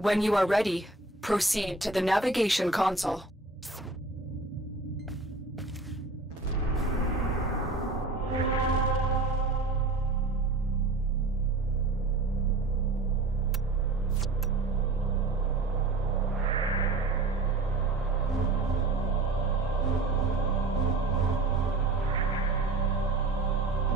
When you are ready, proceed to the navigation console.